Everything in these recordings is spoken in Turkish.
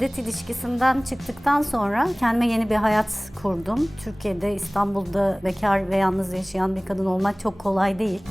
şiddet ilişkisinden çıktıktan sonra kendime yeni bir hayat kurdum. Türkiye'de, İstanbul'da bekar ve yalnız yaşayan bir kadın olmak çok kolay değil.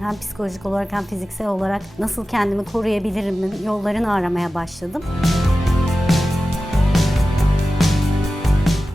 Hem psikolojik olarak hem fiziksel olarak nasıl kendimi koruyabilirimin yollarını aramaya başladım.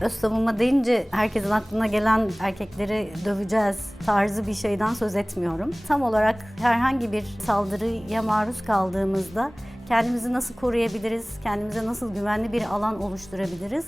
Öz savunma deyince herkesin aklına gelen erkekleri döveceğiz tarzı bir şeyden söz etmiyorum. Tam olarak herhangi bir saldırıya maruz kaldığımızda kendimizi nasıl koruyabiliriz, kendimize nasıl güvenli bir alan oluşturabiliriz?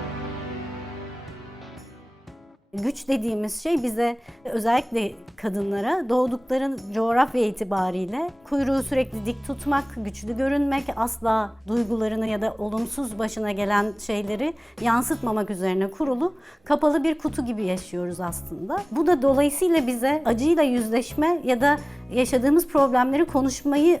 Güç dediğimiz şey bize özellikle kadınlara doğdukları coğrafya itibariyle kuyruğu sürekli dik tutmak, güçlü görünmek, asla duygularını ya da olumsuz başına gelen şeyleri yansıtmamak üzerine kurulu kapalı bir kutu gibi yaşıyoruz aslında. Bu da dolayısıyla bize acıyla yüzleşme ya da yaşadığımız problemleri konuşmayı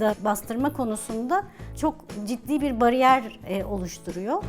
da bastırma konusunda çok ciddi bir bariyer e, oluşturuyor.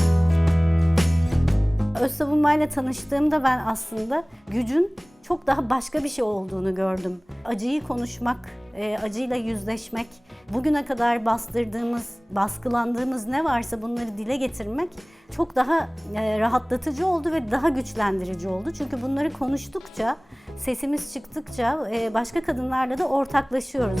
Öz savunmayla tanıştığımda ben aslında gücün çok daha başka bir şey olduğunu gördüm. Acıyı konuşmak, e, acıyla yüzleşmek, bugüne kadar bastırdığımız, baskılandığımız ne varsa bunları dile getirmek çok daha e, rahatlatıcı oldu ve daha güçlendirici oldu. Çünkü bunları konuştukça, sesimiz çıktıkça e, başka kadınlarla da ortaklaşıyoruz.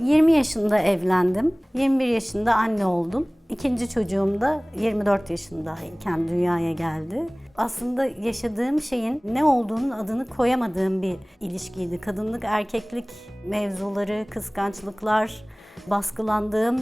20 yaşında evlendim. 21 yaşında anne oldum. İkinci çocuğum da 24 yaşındayken dünyaya geldi. Aslında yaşadığım şeyin ne olduğunun adını koyamadığım bir ilişkiydi. Kadınlık, erkeklik mevzuları, kıskançlıklar, baskılandığım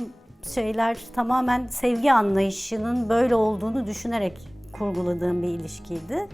şeyler tamamen sevgi anlayışının böyle olduğunu düşünerek kurguladığım bir ilişkiydi.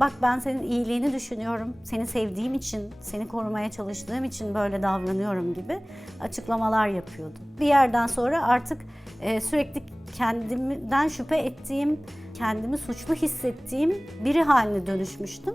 Bak ben senin iyiliğini düşünüyorum, seni sevdiğim için, seni korumaya çalıştığım için böyle davranıyorum gibi açıklamalar yapıyordu. Bir yerden sonra artık e, sürekli kendimden şüphe ettiğim, kendimi suçlu hissettiğim biri haline dönüşmüştüm.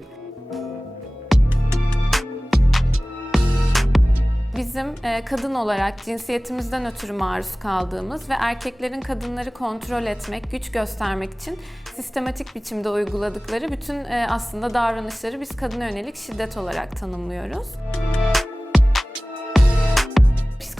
Bizim e, kadın olarak cinsiyetimizden ötürü maruz kaldığımız ve erkeklerin kadınları kontrol etmek, güç göstermek için sistematik biçimde uyguladıkları bütün e, aslında davranışları biz kadına yönelik şiddet olarak tanımlıyoruz.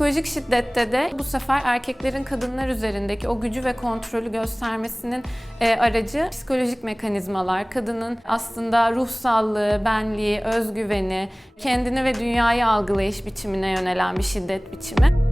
Psikolojik şiddette de bu sefer erkeklerin kadınlar üzerindeki o gücü ve kontrolü göstermesinin e, aracı psikolojik mekanizmalar. Kadının aslında ruh sağlığı, benliği, özgüveni, kendini ve dünyayı algılayış biçimine yönelen bir şiddet biçimi.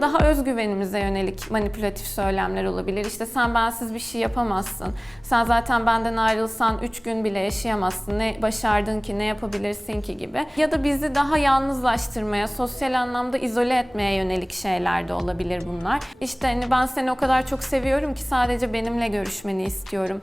Daha özgüvenimize yönelik manipülatif söylemler olabilir. İşte sen bensiz bir şey yapamazsın. Sen zaten benden ayrılsan 3 gün bile yaşayamazsın. Ne başardın ki, ne yapabilirsin ki gibi. Ya da bizi daha yalnızlaştırmaya, sosyal anlamda izole etmeye yönelik şeyler de olabilir bunlar. İşte hani ben seni o kadar çok seviyorum ki sadece benimle görüşmeni istiyorum.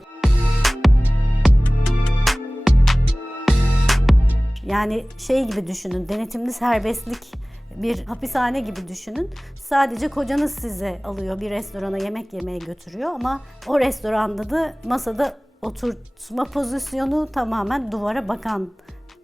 Yani şey gibi düşünün, denetimli serbestlik bir hapishane gibi düşünün. Sadece kocanız size alıyor bir restorana yemek yemeye götürüyor ama o restoranda da masada oturtma pozisyonu tamamen duvara bakan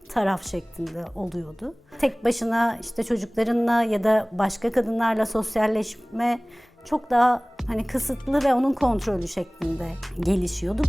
taraf şeklinde oluyordu. Tek başına işte çocuklarınla ya da başka kadınlarla sosyalleşme çok daha hani kısıtlı ve onun kontrolü şeklinde gelişiyordu.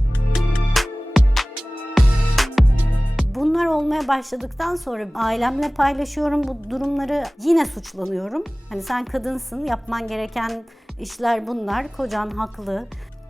Olmaya başladıktan sonra ailemle paylaşıyorum bu durumları. Yine suçlanıyorum. Hani sen kadınsın, yapman gereken işler bunlar. Kocan haklı.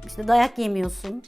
İşte dayak yemiyorsun,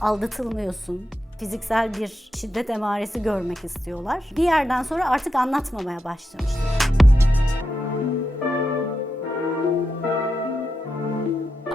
aldatılmıyorsun. Fiziksel bir şiddet emaresi görmek istiyorlar. Bir yerden sonra artık anlatmamaya başlamıştım.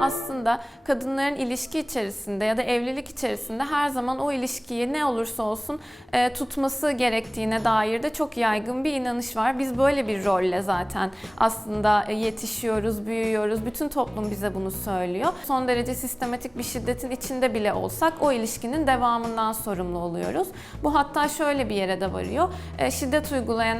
Aslında kadınların ilişki içerisinde ya da evlilik içerisinde her zaman o ilişkiyi ne olursa olsun e, tutması gerektiğine dair de çok yaygın bir inanış var. Biz böyle bir rolle zaten aslında e, yetişiyoruz, büyüyoruz. Bütün toplum bize bunu söylüyor. Son derece sistematik bir şiddetin içinde bile olsak o ilişkinin devamından sorumlu oluyoruz. Bu hatta şöyle bir yere de varıyor. E, şiddet uygulayan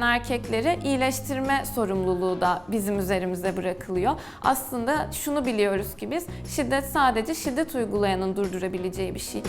erkekleri iyileştirme sorumluluğu da bizim üzerimize bırakılıyor. Aslında şunu biliyoruz ki biz şiddet sadece şiddet uygulayanın durdurabileceği bir şey.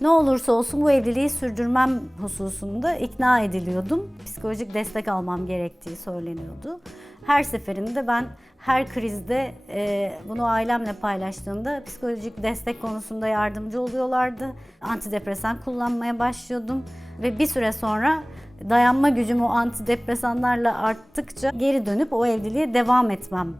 Ne olursa olsun bu evliliği sürdürmem hususunda ikna ediliyordum. Psikolojik destek almam gerektiği söyleniyordu. Her seferinde ben her krizde e, bunu ailemle paylaştığımda psikolojik destek konusunda yardımcı oluyorlardı. Antidepresan kullanmaya başlıyordum ve bir süre sonra dayanma gücüm o antidepresanlarla arttıkça geri dönüp o evliliğe devam etmem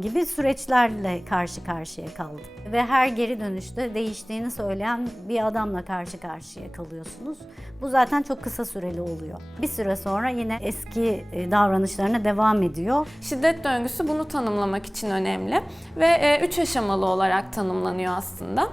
gibi süreçlerle karşı karşıya kaldım. Ve her geri dönüşte değiştiğini söyleyen bir adamla karşı karşıya kalıyorsunuz. Bu zaten çok kısa süreli oluyor. Bir süre sonra yine eski e, davranışlarına devam ediyor. Şiddet döngüsü bunu tanımlamak için önemli ve e, üç aşamalı olarak tanımlanıyor aslında.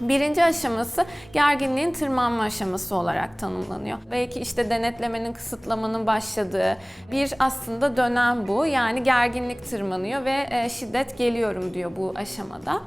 Birinci aşaması gerginliğin tırmanma aşaması olarak tanımlanıyor. Belki işte denetlemenin, kısıtlamanın başladığı bir aslında dönem bu. Yani gerginlik tırmanıyor ve e, şiddet geliyorum diyor bu aşamada.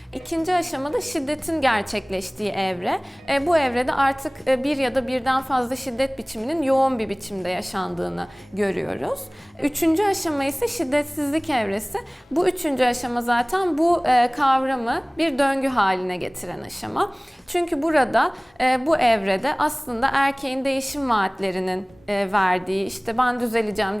İkinci aşamada şiddetin gerçekleştiği evre. E, bu evrede artık e, bir ya da birden fazla şiddet biçiminin yoğun bir biçimde yaşandığını görüyoruz. Üçüncü aşama ise şiddetsizlik evresi. Bu üçüncü aşama zaten bu e, kavramı bir döngü haline getiren aşama. Çünkü burada e, bu evrede aslında erkeğin değişim vaatlerinin verdiği, işte ben düzeleceğim,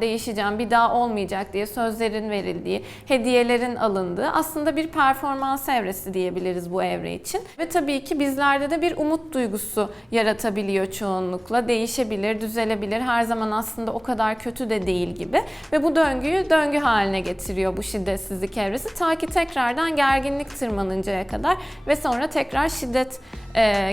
değişeceğim, bir daha olmayacak diye sözlerin verildiği, hediyelerin alındığı aslında bir performans evresi diyebiliriz bu evre için. Ve tabii ki bizlerde de bir umut duygusu yaratabiliyor çoğunlukla. Değişebilir, düzelebilir, her zaman aslında o kadar kötü de değil gibi. Ve bu döngüyü döngü haline getiriyor bu şiddetsizlik evresi. Ta ki tekrardan gerginlik tırmanıncaya kadar ve sonra tekrar şiddet e,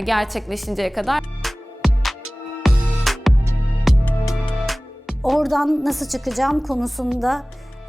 gerçekleşinceye kadar. Oradan nasıl çıkacağım konusunda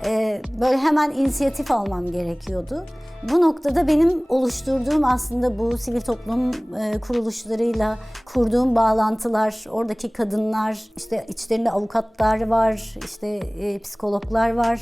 e, böyle hemen inisiyatif almam gerekiyordu. Bu noktada benim oluşturduğum aslında bu sivil toplum e, kuruluşlarıyla kurduğum bağlantılar, oradaki kadınlar, işte içlerinde avukatlar var, işte e, psikologlar var.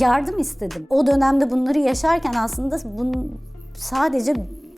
Yardım istedim. O dönemde bunları yaşarken aslında bunun sadece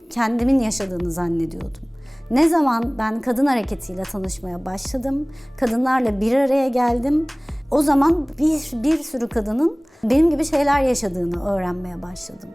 kendimin yaşadığını zannediyordum. Ne zaman ben kadın hareketiyle tanışmaya başladım, kadınlarla bir araya geldim, o zaman bir, bir sürü kadının benim gibi şeyler yaşadığını öğrenmeye başladım.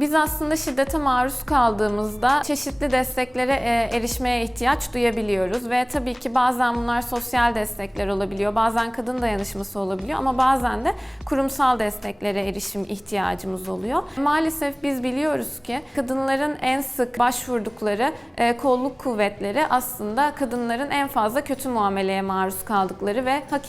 Biz aslında şiddete maruz kaldığımızda çeşitli desteklere e, erişmeye ihtiyaç duyabiliyoruz ve tabii ki bazen bunlar sosyal destekler olabiliyor, bazen kadın dayanışması olabiliyor ama bazen de kurumsal desteklere erişim ihtiyacımız oluyor. Maalesef biz biliyoruz ki kadınların en sık başvurdukları e, kolluk kuvvetleri aslında kadınların en fazla kötü muameleye maruz kaldıkları ve hak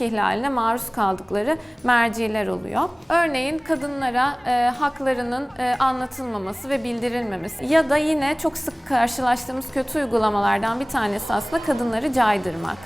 ihlaline maruz kaldıkları merciler oluyor. Örneğin kadınlara e, haklarının e, anlatılması ve bildirilmemesi ya da yine çok sık karşılaştığımız kötü uygulamalardan bir tanesi aslında kadınları caydırmak.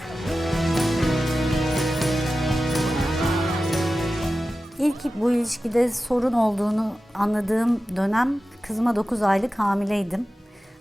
İlk bu ilişkide sorun olduğunu anladığım dönem kızıma 9 aylık hamileydim.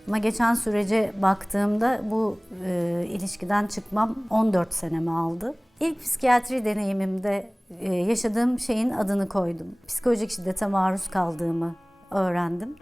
Ama geçen sürece baktığımda bu e, ilişkiden çıkmam 14 senemi aldı. İlk psikiyatri deneyimimde e, yaşadığım şeyin adını koydum. Psikolojik şiddete maruz kaldığımı öğrendim.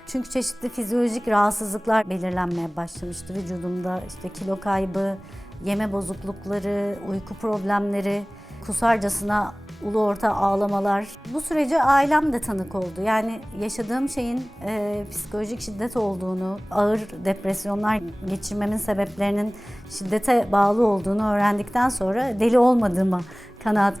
Çünkü çeşitli fizyolojik rahatsızlıklar belirlenmeye başlamıştı vücudumda. İşte kilo kaybı, yeme bozuklukları, uyku problemleri, kusarcasına ulu orta ağlamalar. Bu sürece ailem de tanık oldu. Yani yaşadığım şeyin e, psikolojik şiddet olduğunu, ağır depresyonlar geçirmemin sebeplerinin şiddete bağlı olduğunu öğrendikten sonra deli olmadığıma kanaat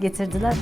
getirdiler.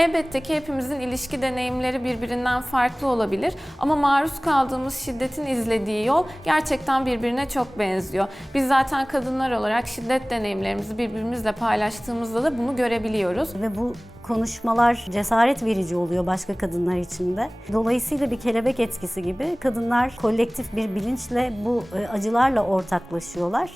Elbette ki hepimizin ilişki deneyimleri birbirinden farklı olabilir ama maruz kaldığımız şiddetin izlediği yol gerçekten birbirine çok benziyor. Biz zaten kadınlar olarak şiddet deneyimlerimizi birbirimizle paylaştığımızda da bunu görebiliyoruz. Ve bu konuşmalar cesaret verici oluyor başka kadınlar için de. Dolayısıyla bir kelebek etkisi gibi kadınlar kolektif bir bilinçle bu e, acılarla ortaklaşıyorlar.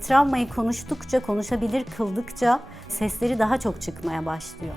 Travmayı konuştukça, konuşabilir kıldıkça sesleri daha çok çıkmaya başlıyor.